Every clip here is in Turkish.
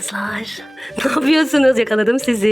Kızlar ne yapıyorsunuz? Yakaladım sizi.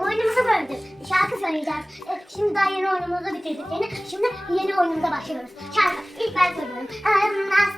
Oyunumuzu böldük. Şarkı söyleyeceğiz. E, Şimdi daha yeni oyunumuzu bitirdik yeni. Şimdi yeni oyunumuza başlıyoruz. Şarkı. İlk ben söylüyorum. I'm not,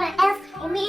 my ass, and me,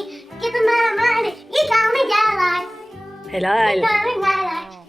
give my money, you call me God, Helal. you call me God,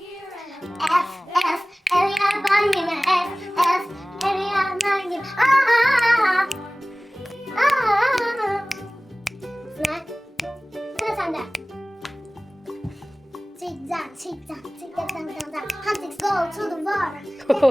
F, F,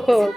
Tock,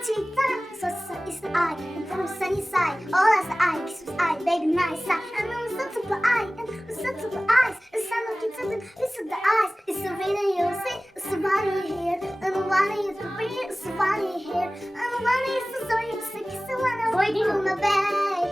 so it's the eye, and from the sunny side, all that's the eye, kiss with eye, baby nice side. And then it's up to the eye, and it's up to the eyes. It's not looking to the, it's the eyes. It's the rain you see, it's the body here, and the body is the rain, it's the body here, and the body is the story, it's the kiss the one waiting on my bay.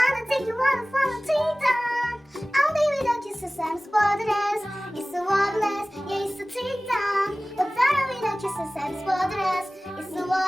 I'll take you on a follow tick tock. I'll be with you,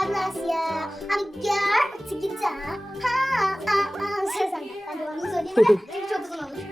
Waterless, yeah. I'm girl, it down. Ha, ha, ha. Söyle sen. Ben de onu söyleyeyim de. Çünkü çok uzun olur.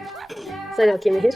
Söyle bakayım Nehir.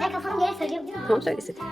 Ben kafam geri söyleyebiliyor muyum? Tamam söyle istediğin.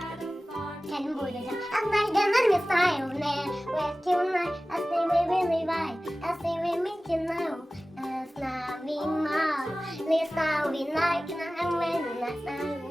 Kendimi boylayacağım. I'm like the man with style now. With you now, I stay with me right. I stay with me you know. It's not me mom. Let's not be like and I'm when that's not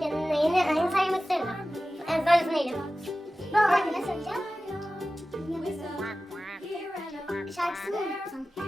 Kendine en saymak istiyorum. En sayısını neydi? Bu hangi ne söyleyeceğim? Şarkısını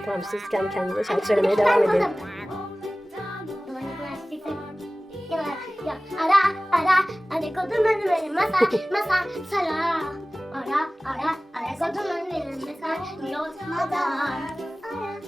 Tamam siz kendi kendinize şarkı söylemeye devam. Ya ara ara ara kodum önüme masa masa sara ara ara ara kodum önüme masa yolmadan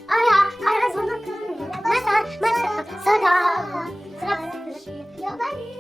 ara ara kodum önüme masa masa sara sıra ya ben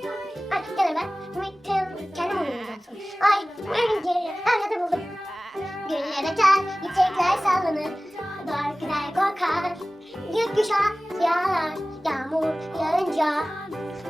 gökkuşağı yağar, yağmur yağınca.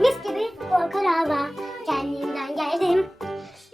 Mis gibi korkar hava, kendimden geldim,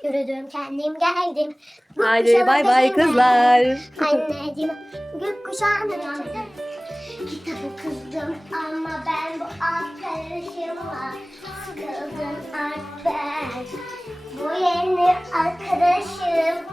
yürüdüm kendim geldim. Haydi bay bay kızlar. Anneciğim gökkuşağına döndüm. Kitabı kızdım ama ben bu arkadaşımla sıkıldım artık ben. Bu yeni arkadaşım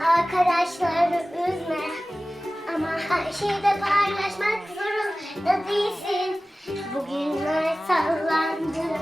arkadaşları üzme. Ama her şeyde paylaşmak zorunda değilsin. Bugünler sallandı.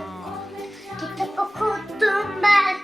Kitap okudum ben.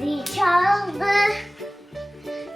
Zil çaldı.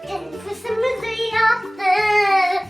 Teneffüsümüzü yaptık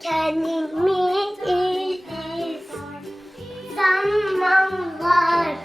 Kendimiz Zamanlar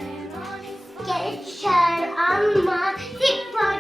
Geçer ama Spor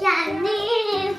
kendim.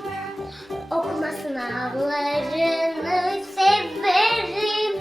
Okuma sınavlarını severim.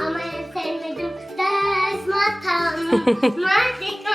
Ama en sevmedim ders Matematik. Matematik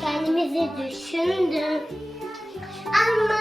Kendimizi düşündüm. Ama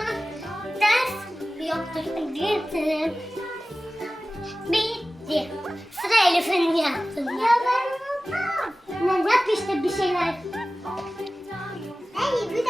ders yoktur girdim Bitti. Sıra Elif'in yaptım ya ben Yap işte bir şeyler bir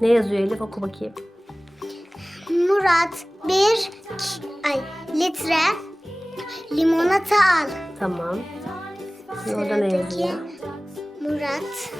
Ne yazıyor Elif oku bakayım. Murat bir ay litre limonata al. Tamam. Şimdi orada ne yazıyor? Murat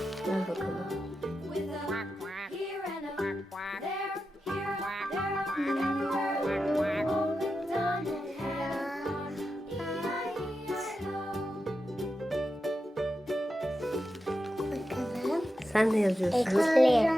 Sen ne yazıyorsun? Etli.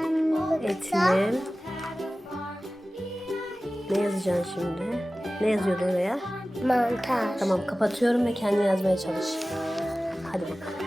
Etli. Ne yazacaksın şimdi? Ne yazıyordu oraya? Mantar. Tamam kapatıyorum ve kendi yazmaya çalış. Hadi bakalım.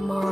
Ma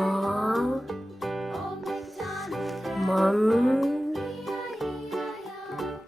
man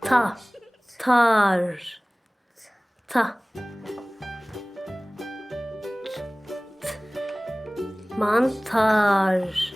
ta tar ta mantar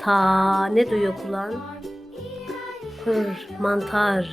ta ne duyuyor kulağın hır mantar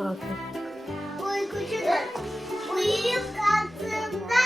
Aferin. Uyuyup kalktığımda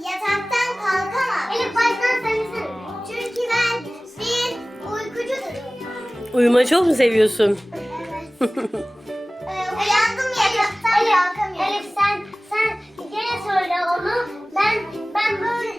yataktan kalkamam. Elif baştan söylesin. Çünkü ben bir uykucudurum. Uyumayı çok mu seviyorsun? Evet. Ee, uyandım yataktan kalkamıyorum. Elif sen sen gene söyle onu. Ben ben böyle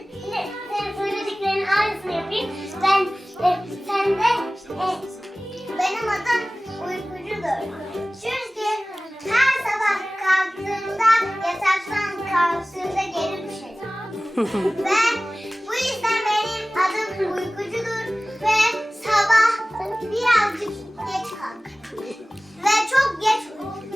senin söylediklerinin aynısını yapayım. Ben e, sen de e, benim adım uykucudur. Çünkü her sabah kalktığımda yataktan kalktığımda geri düşerim. ve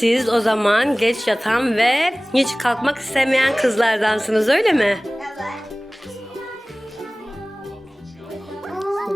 Siz o zaman geç yatan ve hiç kalkmak istemeyen kızlardansınız öyle mi? Evet.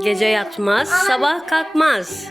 Gece yatmaz, sabah kalkmaz.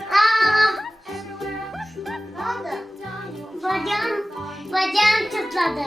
Bacağım, bacağım tutladı.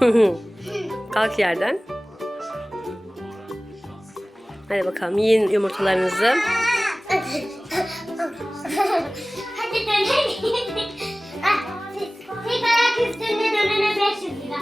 Kalk yerden. Hadi bakalım yiyin yumurtalarınızı. Ayak üstünde dönene 500 lira.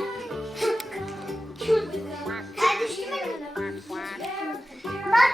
Hadi mü? Bak.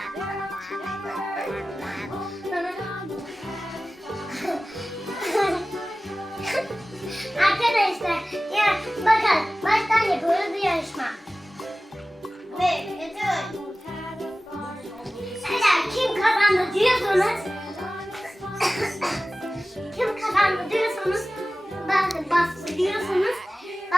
Arkadaşlar ya bakın baştan yapıyoruz bir yarışma. Ve. Eğer kim kazandı diyorsanız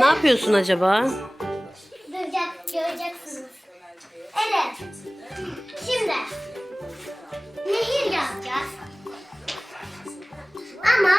Ne yapıyorsun acaba? Duracak, göreceksiniz. Evet. Şimdi nehir yapacağız. Ama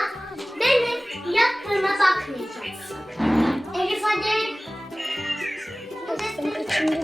benim yaptığıma bakmayacağız. Elif hadi.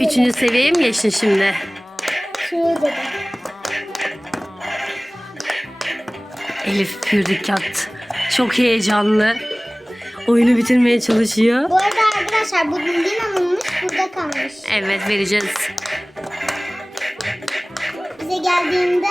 Üçüncü seviyeye mi geçtin şimdi? Şuraya dedim. Elif pürdikat. Çok heyecanlı. Oyunu bitirmeye çalışıyor. Bu arada arkadaşlar bu alınmış burada kalmış. Evet vereceğiz. Bize geldiğinde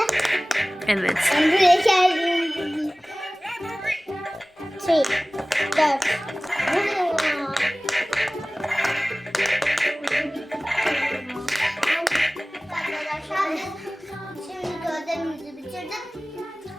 Evet. ben buraya geldiğimde değil. Şey, dört. Arkadaşlar şimdi ödevimizi bitirdik.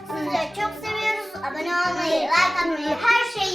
Sizleri çok seviyoruz. Abone olmayı, like atmayı, her şeyi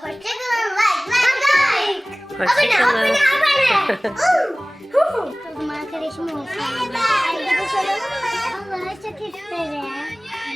Hoşçakalın. Like, like, like. Hoşçakalın. Abone, abone, abone. Kızım arkadaşım olsun. Arkadaş olalım mı? Allah çok isterim.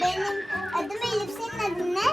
Benim adım Elif. Senin adın ne?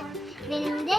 Benim de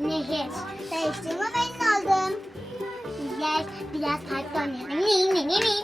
Nehir. Değiştirme benim oldum. Bizler biraz parkta oynayalım. Ne ne ne ne.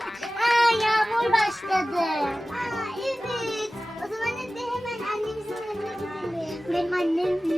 Aa yağmur başladı. Aa evet. O zaman hadi hemen annemizin yanına gidelim. Benim annem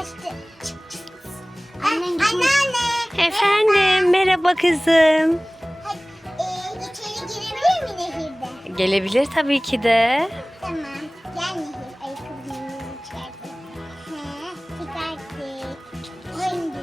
anneannem açtı. Çık çık. Annen anneanne. Efendim merhaba kızım. Hadi, ee, içeri girebilir mi nehirde? Gelebilir tabii ki de. Tamam. Gel nehir. Ayakkabını çıkartın. He, çıkarttık. Şimdi.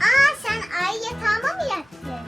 Aa sen ay yatağıma mı yattın?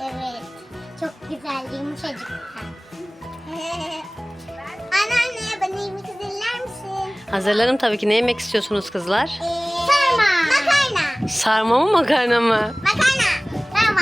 Evet. Çok güzel yumuşacık. Hazırlarım tabii ki. Ne yemek istiyorsunuz kızlar? Ee, Sarma. Makarna. Sarma mı makarna mı? Makarna. Sarma.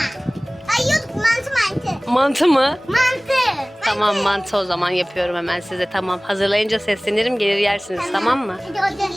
Ay yok mantı mantı. Mantı mı? Mantı. Tamam mantı o zaman yapıyorum hemen size. Tamam hazırlayınca seslenirim gelir yersiniz tamam mı? Hadi hadi.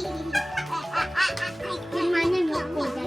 Benim annem yok burada.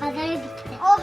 Pazara gitti. Oh.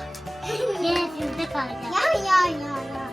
Yine sizde kalacak. Ya ya ya ya.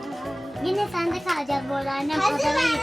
Yine sende kalacak bu arada. Annem pazara gitti.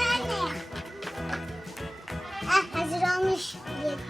Ah hazır olmuş.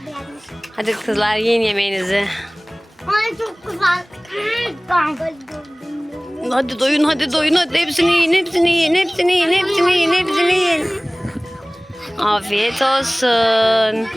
Beğenmiş. Hadi kızlar yiyin yemeğinizi. Ay çok güzel. Hadi doyun hadi doyun hadi hepsini yiyin hepsini yiyin hepsini yiyin hepsini yiyin hepsini yiyin. Afiyet olsun.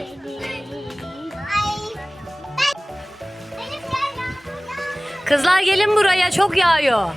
Kızlar gelin buraya çok yağıyor.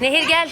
Nehir gel.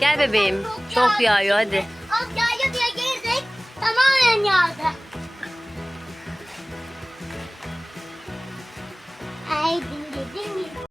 Gel bebeğim. Çok yağıyor hadi. Az yağıyor diye girdik. Tamamen yağdı.